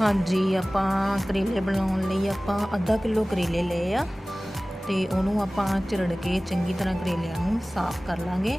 ਹਾਂਜੀ, ਆਪਾਂ ਕਰੇਲੇ ਬਣਾਉਣ ਲਈ ਆਪਾਂ ਅੱਧਾ ਕਿਲੋ ਕਰੇਲੇ ਲਏ ਆ ਤੇ ਉਹਨੂੰ ਆਪਾਂ ਚਿਰੜ ਕੇ ਚੰਗੀ ਤਰ੍ਹਾਂ ਕਰੇਲਿਆਂ ਨੂੰ ਸਾਫ਼ ਕਰ ਲਾਂਗੇ।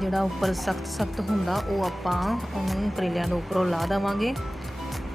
ਜਿਹੜਾ ਉੱਪਰ ਸਖਤ ਸਖਤ ਹੁੰਦਾ, ਉਹ ਆਪਾਂ ਉਹਨੂੰ ਕਰੇਲਿਆਂ ਦੇ ਉੱਪਰੋਂ ਲਾ ਦੇਵਾਂਗੇ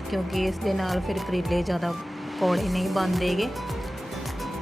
ਕਿਉਂਕਿ ਇਸ ਦੇ ਨਾਲ ਫਿਰ ਕਰੇਲੇ ਜ਼ਿਆਦਾ ਕੌੜੇ ਨਹੀਂ ਬਣਦੇਗੇ।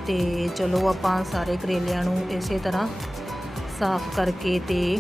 ਤੇ ਚਲੋ ਆਪਾਂ ਸਾਰੇ ਕਰੇਲਿਆਂ ਨੂੰ ਇਸੇ ਤਰ੍ਹਾਂ ਸਾਫ਼ ਕਰਕੇ ਤੇ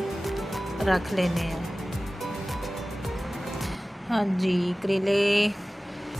ਰੱਖ ਲੈਨੇ ਆ ਹਾਂਜੀ, ਕਰੇਲੇ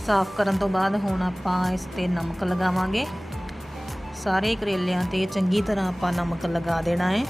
ਸਾਫ਼ ਕਰਨ ਤੋਂ ਬਾਅਦ ਹੁਣ ਆਪਾਂ ਇਸ ਤੇ ਨਮਕ ਲਗਾਵਾਂਗੇ। ਸਾਰੇ ਕਰੇਲਿਆਂ ਤੇ ਚੰਗੀ ਤਰ੍ਹਾਂ ਆਪਾਂ ਨਮਕ ਲਗਾ ਦੇਣਾ ਹੈ।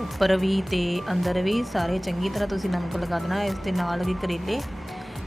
ਉੱਪਰ ਵੀ ਤੇ ਅੰਦਰ ਵੀ ਸਾਰੇ ਚੰਗੀ ਤਰ੍ਹਾਂ ਤੁਸੀਂ ਨਮਕ ਲਗਾ ਦੇਣਾ ਇਸ ਦੇ ਨਾਲ ਵੀ ਕਰੇਲੇ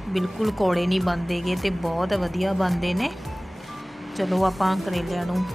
ਬਿਲਕੁਲ ਕੌੜੇ ਨਹੀਂ ਬਣਦੇਗੇ ਤੇ ਬਹੁਤ ਵਧੀਆ ਬਣਦੇ ਨੇ। ਚਲੋ ਆਪਾਂ ਕਰੇਲਿਆਂ ਨੂੰ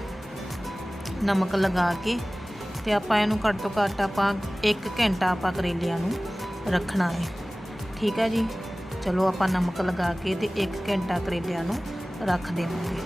ਨਮਕ ਲਗਾ ਕੇ ਤੇ ਆਪਾਂ ਇਹਨੂੰ ਘੱਟ ਤੋਂ ਘੱਟ ਆਪਾਂ 1 ਘੰਟਾ ਆਪਾਂ ਕਰੇਲਿਆਂ ਨੂੰ ਰੱਖਣਾ ਹੈ। ਠੀਕ ਹੈ ਜੀ? ਚਲੋ ਆਪਾਂ ਨਮਕ ਲਗਾ ਕੇ ਤੇ 1 ਘੰਟਾ ਕਰੇਲਿਆਂ ਨੂੰ ਰੱਖ ਦੇਵਾਂਗੇ।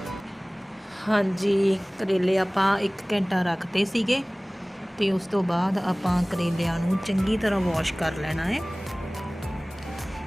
ਹਾਂਜੀ, ਕਰੇਲੇ ਆਪਾਂ 1 ਘੰਟਾ ਰੱਖਤੇ ਸੀਗੇ ਤੇ ਉਸ ਤੋਂ ਬਾਅਦ ਆਪਾਂ ਕਰੇਲਿਆਂ ਨੂੰ ਚੰਗੀ ਤਰ੍ਹਾਂ ਵਾਸ਼ ਕਰ ਲੈਣਾ ਹੈ।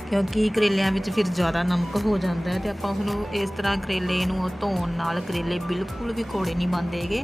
ਕਿਉਂਕਿ ਕਰੇਲਿਆਂ ਵਿੱਚ ਫਿਰ ਜ਼ਿਆਦਾ ਨਮਕ ਹੋ ਜਾਂਦਾ ਹੈ ਤੇ ਆਪਾਂ ਉਹਨੂੰ ਇਸ ਤਰ੍ਹਾਂ ਕਰੇਲੇ ਨੂੰ ਧੋਣ ਨਾਲ ਕਰੇਲੇ ਬਿਲਕੁਲ ਵੀ ਕੋੜੇ ਨਹੀਂ ਬਣਦੇਗੇ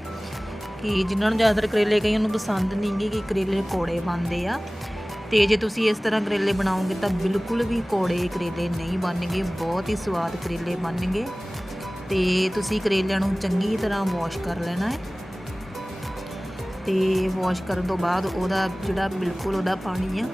ਕਿ ਜਿਨ੍ਹਾਂ ਨੂੰ ਜ਼ਿਆਦਾਤਰ ਕਰੇਲੇ ਕਈਆਂ ਨੂੰ ਪਸੰਦ ਨਹੀਂਗੇ ਕਿ ਕਰੇਲੇ ਕੋੜੇ ਬਣਦੇ ਆ। ਤੇ ਜੇ ਤੁਸੀਂ ਇਸ ਤਰ੍ਹਾਂ ਕਰੇਲੇ ਬਣਾਓਗੇ ਤਾਂ ਬਿਲਕੁਲ ਵੀ ਕੋੜੇ ਕਰੇਲੇ ਨਹੀਂ ਬਣਨਗੇ, ਬਹੁਤ ਹੀ ਸਵਾਦ ਕਰੇਲੇ ਬਣਨਗੇ ਤੇ ਤੁਸੀਂ ਕਰੇਲਿਆਂ ਨੂੰ ਚੰਗੀ ਤਰ੍ਹਾਂ ਵਾਸ਼ ਕਰ ਲੈਣਾ ਹੈ। ਤੇ ਵਾਸ਼ ਕਰਨ ਤੋਂ ਬਾਅਦ ਉਹਦਾ ਜਿਹੜਾ ਬਿਲਕੁਲ ਉਹਦਾ ਪਾਣੀ ਆ,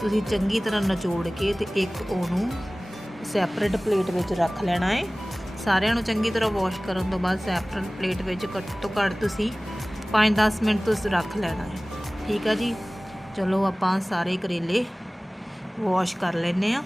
ਤੁਸੀਂ ਚੰਗੀ ਤਰ੍ਹਾਂ ਨਚੋੜ ਕੇ ਤੇ ਇੱਕ ਉਹਨੂੰ ਸੈਪਰੇਟ ਪਲੇਟ ਵਿੱਚ ਰੱਖ ਲੈਣਾ ਹੈ। ਸਾਰਿਆਂ ਨੂੰ ਚੰਗੀ ਤਰ੍ਹਾਂ ਵਾਸ਼ ਕਰਨ ਤੋਂ ਬਾਅਦ ਸੈਪਰੇਟ ਪਲੇਟ ਵਿੱਚ ਘੱਟ ਤੋਂ ਘੱਟ ਤੁਸੀਂ 5-10 ਮਿੰਟ ਤੋਂ ਰੱਖ ਲੈਣਾ ਹੈ। ਠੀਕ ਆ ਜੀ? ਚਲੋ ਆਪਾਂ ਸਾਰੇ ਕਰੇਲੇ ਵਾਸ਼ ਕਰ ਲੈਨੇ ਆ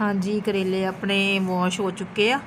ਹਾਂਜੀ, ਕਰੇਲੇ ਆਪਣੇ ਵਾਸ਼ ਹੋ ਚੁੱਕੇ ਆ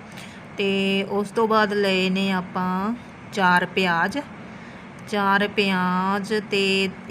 ਤੇ ਉਸ ਤੋਂ ਬਾਅਦ ਲਏ ਨੇ ਆਪਾਂ ਚਾਰ ਪਿਆਜ਼। ਚਾਰ ਪਿਆਜ਼ ਤੇ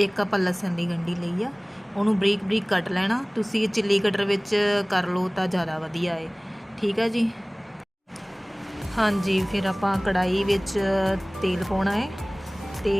ਇੱਕ ਆਪਾਂ ਲਸਣ ਦੀ ਗੰਢੀ ਲਈ ਆ। ਉਹਨੂੰ ਬਰੀਕ ਬਰੀਕ ਕੱਟ ਲੈਣਾ। ਤੁਸੀਂ ਚਿੱਲੀ ਕਟਰ ਵਿੱਚ ਕਰ ਲਓ ਤਾਂ ਜ਼ਿਆਦਾ ਵਧੀਆ ਏ। ਠੀਕ ਹੈ ਜੀ? ਹਾਂਜੀ, ਫਿਰ ਆਪਾਂ ਕੜਾਈ ਵਿੱਚ ਤੇਲ ਪਾਉਣਾ ਹੈ ਤੇ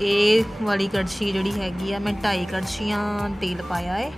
ਇਹ ਵਾਲੀ ਕੜਛੀ ਜਿਹੜੀ ਹੈਗੀ ਆ, ਮੈਂ ਢਾਈ ਕੜਛੀਆਂ ਤੇਲ ਪਾਇਆ ਹੈ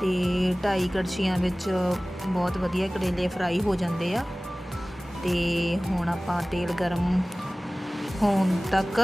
ਤੇ ਢਾਈ ਕੜਛੀਆਂ ਵਿੱਚ ਬਹੁਤ ਵਧੀਆ ਕਰੇਲੇ ਫਰਾਈ ਹੋ ਜਾਂਦੇ ਆ। ਤੇ ਹੁਣ ਆਪਾਂ ਤੇਲ ਗਰਮ ਹੋਣ ਤੱਕ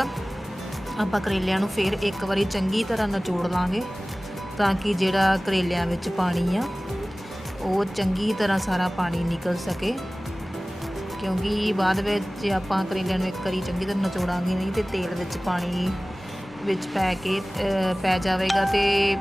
ਆਪਾਂ ਕਰੇਲਿਆਂ ਨੂੰ ਫਿਰ ਇੱਕ ਵਾਰੀ ਚੰਗੀ ਤਰ੍ਹਾਂ ਨਚੋੜ ਲਾਂਗੇ ਤਾਂ ਕਿ ਜਿਹੜਾ ਕਰੇਲਿਆਂ ਵਿੱਚ ਪਾਣੀ ਆ, ਉਹ ਚੰਗੀ ਤਰ੍ਹਾਂ ਸਾਰਾ ਪਾਣੀ ਨਿਕਲ ਸਕੇ। ਕਿਉਂਕਿ ਬਾਅਦ ਵਿੱਚ ਜੇ ਆਪਾਂ ਕਰੇਲਿਆਂ ਨੂੰ ਇੱਕ ਵਾਰੀ ਚੰਗੀ ਤਰ੍ਹਾਂ ਨਚੋੜਾਂਗੇ ਨਹੀਂ ਤੇ ਤੇਲ ਵਿੱਚ ਪਾਣੀ ਵਿੱਚ ਪੈ ਕੇ ਪੈ ਜਾਵੇਗਾ ਤੇ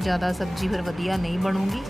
ਜ਼ਿਆਦਾ ਸਬਜ਼ੀ ਫਿਰ ਵਧੀਆ ਨਹੀਂ ਬਣੂਗੀ।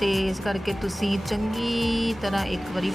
ਤੇ ਇਸ ਕਰਕੇ ਤੁਸੀਂ ਚੰਗੀ ਤਰ੍ਹਾਂ ਇੱਕ ਵਾਰੀ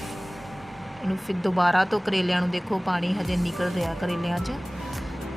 ਇਹਨੂੰ ਫਿਰ ਦੁਬਾਰਾ ਤੋਂ ਕਰੇਲਿਆਂ ਨੂੰ ਦੇਖੋ, ਪਾਣੀ ਹਜੇ ਨਿਕਲ ਰਿਹਾ ਕਰੇਲਿਆਂ 'ਚ।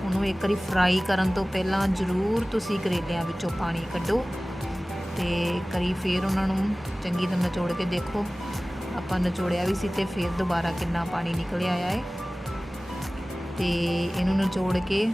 ਉਹਨੂੰ ਇੱਕ ਵਾਰੀ ਫਰਾਈ ਕਰਨ ਤੋਂ ਪਹਿਲਾਂ ਜ਼ਰੂਰ ਤੁਸੀਂ ਕਰੇਲਿਆਂ ਵਿੱਚੋਂ ਪਾਣੀ ਕੱਢੋ ਤੇ ਕਰੀ ਫੇਰ ਉਹਨਾਂ ਨੂੰ ਚੰਗੀ ਤਰ੍ਹਾਂ ਨਿਚੋੜ ਕੇ ਦੇਖੋ। ਆਪਾਂ ਨਿਚੋੜਿਆ ਵੀ ਸੀ ਤੇ ਫੇਰ ਦੁਬਾਰਾ ਕਿੰਨਾ ਪਾਣੀ ਨਿਕਲ ਆਇਆ ਹੈ। ਤੇ ਇਹਨੂੰ ਨਿਚੋੜ ਕੇ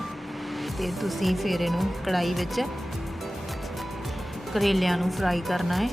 ਤੇ ਤੁਸੀਂ ਫੇਰ ਇਹਨੂੰ ਕੜਾਈ ਵਿੱਚ ਕਰੇਲਿਆਂ ਨੂੰ ਫਰਾਈ ਕਰਨਾ ਹੈ।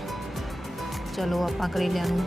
ਚਲੋ ਆਪਾਂ ਕਰੇਲਿਆਂ ਨੂੰ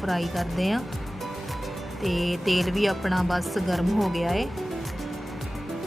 ਫਰਾਈ ਕਰਦੇ ਆਂ ਤੇ ਤੇਲ ਵੀ ਆਪਣਾ ਬਸ ਗਰਮ ਹੋ ਗਿਆ ਹੈ।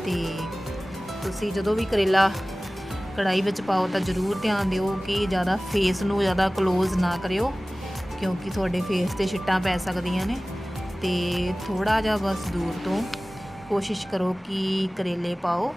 ਤੇ ਤੁਸੀਂ ਜਦੋਂ ਵੀ ਕਰੇਲਾ ਕੜਾਈ ਵਿੱਚ ਪਾਓ ਤਾਂ ਜ਼ਰੂਰ ਧਿਆਨ ਦਿਓ ਕਿ ਜ਼ਿਆਦਾ ਫੇਸ ਨੂੰ ਜ਼ਿਆਦਾ ਕਲੋਜ਼ ਨਾ ਕਰਿਓ, ਕਿਉਂਕਿ ਤੁਹਾਡੇ ਫੇਸ ਤੇ ਛਿੱਟਾਂ ਪੈ ਸਕਦੀਆਂ ਨੇ। ਤੇ ਥੋੜਾ ਜਿਹਾ ਬਸ ਦੂਰ ਤੋਂ ਕੋਸ਼ਿਸ਼ ਕਰੋ ਕਿ ਕਰੇਲੇ ਪਾਓ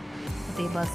ਤੇ ਬਸ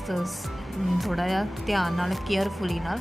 ਥੋੜਾ ਜਿਹਾ ਧਿਆਨ ਨਾਲ ਕੇਅਰਫੁਲੀ ਨਾਲ।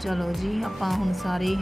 ਚਲੋ ਜੀ, ਆਪਾਂ ਹੁਣ ਸਾਰੇ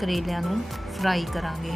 ਕਰੇਲਿਆਂ ਨੂੰ ਫਰਾਈ ਕਰਾਂਗੇ।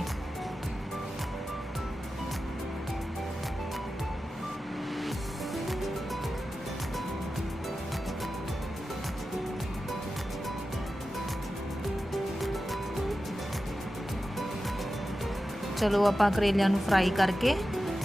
ਚਲੋ ਆਪਾਂ ਕਰੇਲਿਆਂ ਨੂੰ ਫਰਾਈ ਕਰਕੇ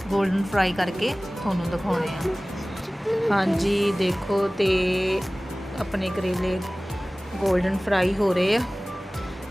ਗੋਲਡਨ ਫਰਾਈ ਕਰਕੇ ਤੁਹਾਨੂੰ ਦਿਖਾਉਣੇ ਆ। ਹਾਂਜੀ, ਦੇਖੋ ਤੇ ਆਪਣੇ ਕਰੇਲੇ ਗੋਲਡਨ ਫਰਾਈ ਹੋ ਰਹੇ ਆ।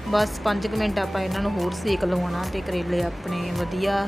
ਬਸ 5 ਮਿੰਟ ਆਪਾਂ ਇਹਨਾਂ ਨੂੰ ਹੋਰ ਸੇਕ ਲਵਾਉਣਾ ਤੇ ਕਰੇਲੇ ਆਪਣੇ ਵਧੀਆ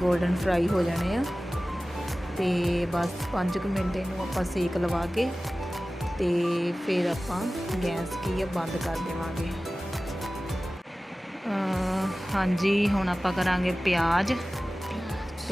ਗੋਲਡਨ ਫਰਾਈ ਹੋ ਜਾਣੇ ਆ। ਤੇ ਬਸ 5 ਮਿੰਟ ਇਹਨੂੰ ਆਪਾਂ ਸੇਕ ਲਵਾ ਕੇ ਤੇ ਫਿਰ ਆਪਾਂ ਗੈਸ ਕੀ ਆ ਬੰਦ ਕਰ ਦੇਵਾਂਗੇ। ਹਾਂਜੀ, ਹੁਣ ਆਪਾਂ ਕਰਾਂਗੇ ਪਿਆਜ਼।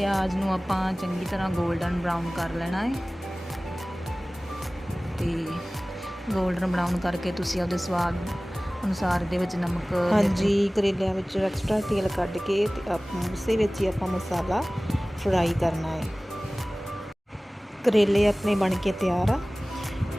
ਪਿਆਜ਼ ਨੂੰ ਆਪਾਂ ਚੰਗੀ ਤਰ੍ਹਾਂ 골ਡਨ ਬਰਾਊਨ ਕਰ ਲੈਣਾ ਹੈ। ਤੇ 골ਡਨ ਬਰਾਊਨ ਕਰਕੇ ਤੁਸੀਂ ਆਪਦੇ ਸਵਾਦ ਅਨੁਸਾਰ ਦੇ ਵਿੱਚ ਨਮਕ ਹਾਂਜੀ, ਕਰੇਲਿਆਂ ਵਿੱਚ ਐਕਸਟਰਾ ਤੇਲ ਕੱਢ ਕੇ ਤੇ ਆਪਾਂ ਉਸੇ ਵਿੱਚ ਹੀ ਆਪਾਂ ਮਸਾਲਾ ਫਰਾਈ ਕਰਨਾ ਹੈ। ਕਰੇਲੇ ਆਪਣੇ ਬਣ ਕੇ ਤਿਆਰ ਆ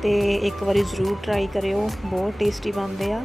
ਤੇ ਇੱਕ ਵਾਰੀ ਜ਼ਰੂਰ ਟਰਾਈ ਕਰਿਓ, ਬਹੁਤ ਟੇਸਟੀ ਬਣਦੇ ਆ।